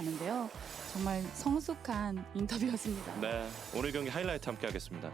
않은데요. 정말 성숙한 인터뷰였습니다. 네, 오늘 경기 하이라이트 함께 하겠습니다.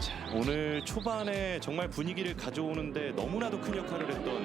자, 오늘 초반에 정말 분위기를 가져오는데 너무나도 큰 역할을 했던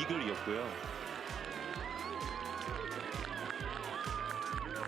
이글이었고요.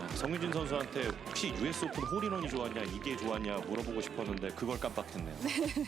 아, 성유진 선수한테 혹시 US 오픈 홀인원이 좋았냐 이게 좋았냐 물어보고 싶었는데 그걸 깜빡했네요.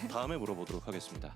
다음에 물어보도록 하겠습니다.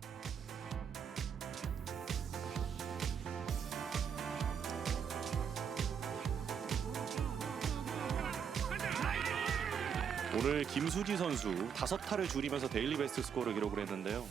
오늘 김수지 선수 다섯 타를 줄이면서 데일리 베스트 스코어를 기록을 했는데요.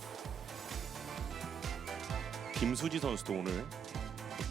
김수지 선수도 오늘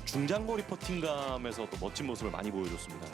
중장거리 퍼팅감에서 또 멋진 모습을 많이 보여줬습니다.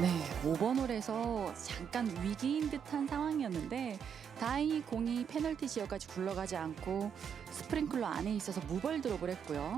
네, 5번 홀에서 잠깐 위기인 듯한 상황이었는데 다행히 공이 페널티 지역까지 굴러가지 않고 스프링클러 안에 있어서 무벌 드롭을 했고요.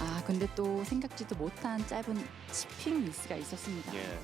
아, 근데 또 생각지도 못한 짧은 치핑 미스가 있었습니다. 예.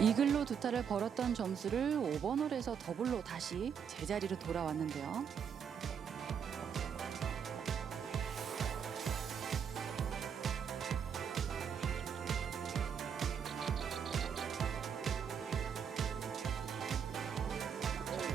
이글로 두 타를 벌었던 점수를 5번 홀에서 더블로 다시 제자리로 돌아왔는데요.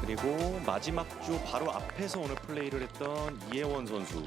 그리고 마지막 주 바로 앞에서 오늘 플레이를 했던 이혜원 선수.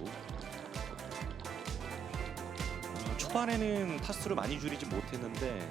어, 초반에는 타수를 많이 줄이지 못했는데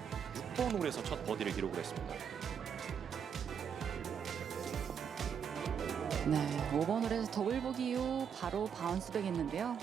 6번 홀에서 첫 버디를 기록을 했습니다. 네, 5번 홀에서 더블 보기 이후 바로 바운스백 했는데요.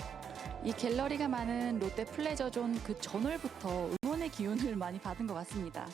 이 갤러리가 많은 롯데 플레저존 그 전월부터 응원의 기운을 많이 받은 것 같습니다.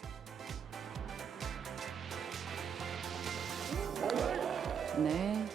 네.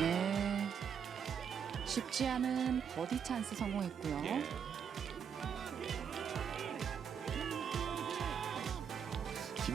네. 쉽지 않은 버디 찬스 성공했고요. 예.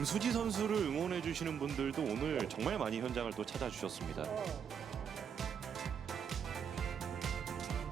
김수지 선수를 응원해 주시는 분들도 오늘 정말 많이 현장을 또 찾아주셨습니다.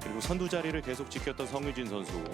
그리고 선두 자리를 계속 지켰던 성유진 선수.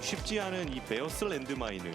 쉽지 않은 이 베어스 랜드마인을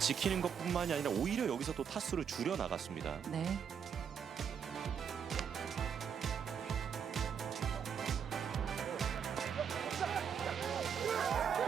지키는 것뿐만이 아니라 오히려 여기서 또 타수를 줄여 나갔습니다. 네.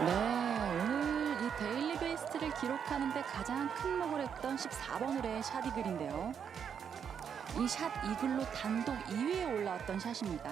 네, 오늘 이 데일리 베스트를 기록하는데 가장 큰 목을 했던 14번 홀의 샷 이글인데요. 이 샷 이글로 단독 2위에 올라왔던 샷입니다.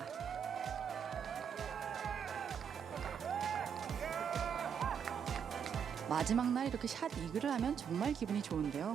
마지막 날 이렇게 샷 이글을 하면 정말 기분이 좋은데요.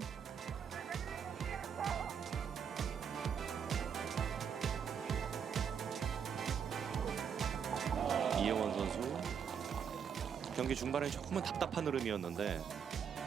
경기 중반에 조금은 답답한 흐름이었는데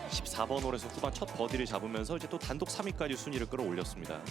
14번 홀에서 후반 첫 버디를 잡으면서 이제 또 단독 3위까지 순위를 끌어올렸습니다.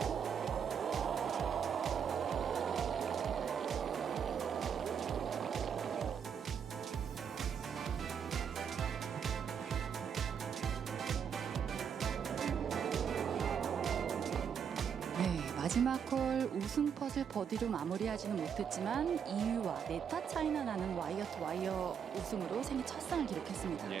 마지막 홀 우승 펫을 버디로 마무리하지는 못했지만 2위와 네타 차이나 나는 와이어 투 와이어 우승으로 생애 첫 상을 기록했습니다. 예.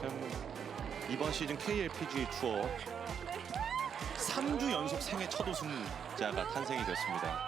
참 이번 시즌 KLPG 투어 3주 연속 생애 첫 우승자가 탄생이 됐습니다.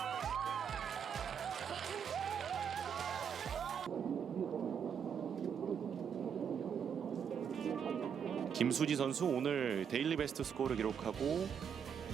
김수지 선수 오늘 데일리 베스트 스코어를 기록하고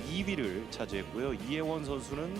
2위를 차지했고요. 이혜원 선수는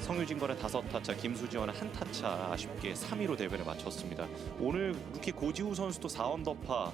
성유진과는 다섯 타차, 김수지와는 한 타차 아쉽게 3위로 대회를 마쳤습니다. 오늘 루키 고지우 선수도 4언더파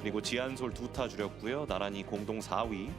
그리고 지한솔 두 타 줄였고요. 나란히 공동 4위.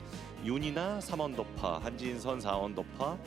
윤이나 3언더파, 한진선 4언더파,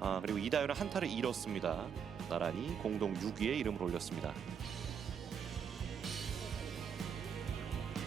아, 그리고 이다현은 한 타를 잃었습니다. 나란히 공동 6위에 이름을 올렸습니다.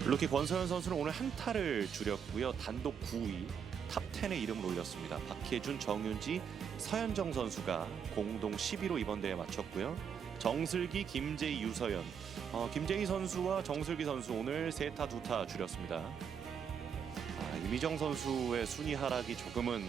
블루키 권서현 선수는 오늘 한 타를 줄였고요. 단독 9위, 탑 10에 이름을 올렸습니다. 박혜준, 정윤지, 서현정 선수가 공동 10위로 이번 대회에 마쳤고요. 정슬기, 김재희, 유서연. 어, 김재희 선수와 정슬기 선수 오늘 세타 두타 줄였습니다. 아, 이미정 선수의 순위 하락이 조금은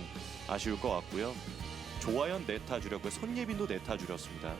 아쉬울 것 같고요. 조하연 네타 줄였고요. 손예빈도 네타 줄였습니다.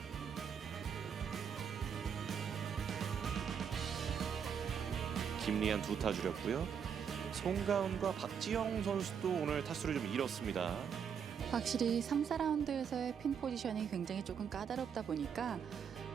김리안 두타 줄였고요. 송가은과 박지영 선수도 오늘 타수를 좀 잃었습니다. 확실히 3, 4라운드에서의 핀 포지션이 굉장히 조금 까다롭다 보니까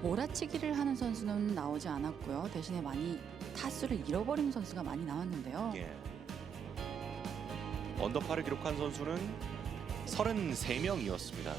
몰아치기를 하는 선수는 나오지 않았고요. 대신에 많이 타수를 잃어버리는 선수가 많이 나왔는데요. 예. 언더파를 기록한 선수는 33명이었습니다.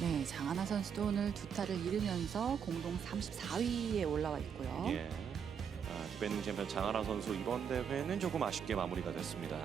네, 장하나 선수도 오늘 두 타를 잃으면서 공동 34위에 올라와 있고요. 예. 아, 디펜딩 챔피언 장하나 선수 이번 대회는 조금 아쉽게 마무리가 됐습니다.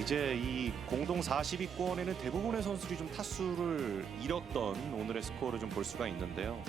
이제 이 공동 40위권에는 대부분의 선수들이 좀 타수를 잃었던 오늘의 스코어를 좀 볼 수가 있는데요.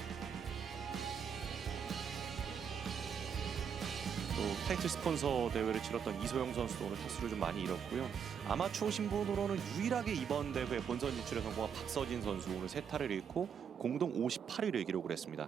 또 타이틀 스폰서 대회를 치렀던 이소영 선수도 오늘 타수를 좀 많이 잃었고요. 아마추어 신분으로는 유일하게 이번 대회 본선 진출에 성공한 박서진 선수 오늘 세 타를 잃고 공동 58위를 기록을 했습니다.